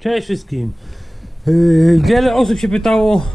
Cześć wszystkim. Yy, wiele osób się pytało,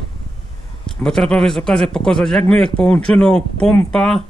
bo teraz prawie jest okazja pokazać, jak my jak połączono pompa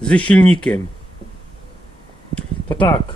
ze silnikiem. To tak,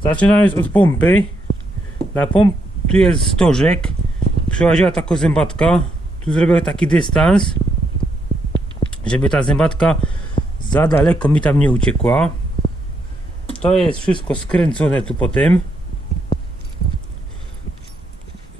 zaczynając od pompy, na pomp tu jest stożek, przyłaziła taka zębatka, tu zrobię taki dystans, żeby ta zębatka za daleko mi tam nie uciekła. To jest wszystko skręcone tu po tym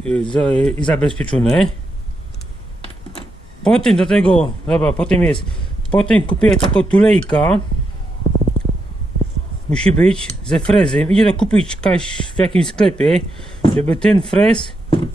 y, za- i zabezpieczone. Potem do tego, dobra, potem jest, potem kupię taką tulejka. Musi być ze frezem. Idzie to kupić kaś w jakimś sklepie, żeby ten frez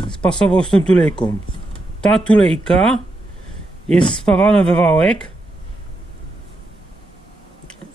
spasował z tą tulejką. Ta tulejka jest spawana we wałek.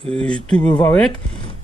Y, Tu był wałek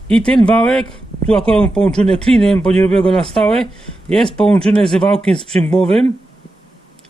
i ten wałek, tu akurat mam połączony klinem, bo nie robię go na stałe, jest połączony z wałkiem sprzęgłowym,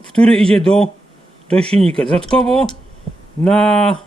który idzie do, do silnika. Dodatkowo na,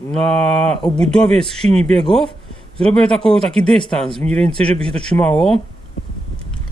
na obudowie skrzyni biegów zrobię taką, taki dystans mniej więcej, żeby się to trzymało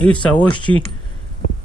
i w całości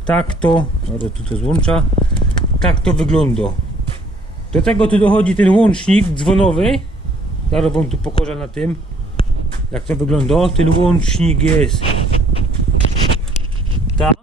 tak to, no tu to złącza, tak to wygląda. Do tego tu dochodzi ten łącznik dzwonowy, zaraz wam tu pokażę na tym jak to wygląda. Ten łącznik jest tam.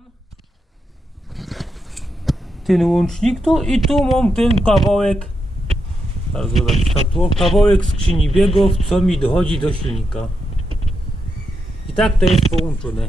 Ten łącznik tu i tu mam ten kawałek. Zaraz dodam światło. Kawałek skrzyni biegów, co mi dochodzi do silnika. I tak to jest połączone.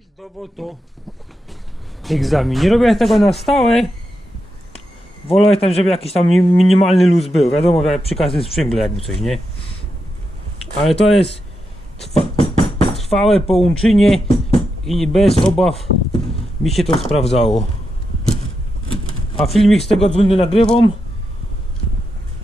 I zdobył to egzamin. Nie robię tego na stałe. Wolę tam, żeby jakiś tam mi- minimalny luz był. Wiadomo, jak przy każdym sprzęgle jakby coś, nie? Ale to jest trwa, trwałe połączenie i bez obaw mi się to sprawdzało. A filmik z tego względu nagrywam,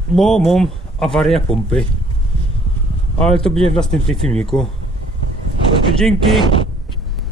bo mam awarię pompy. Ale to będzie w następnym filmiku. Dzięki.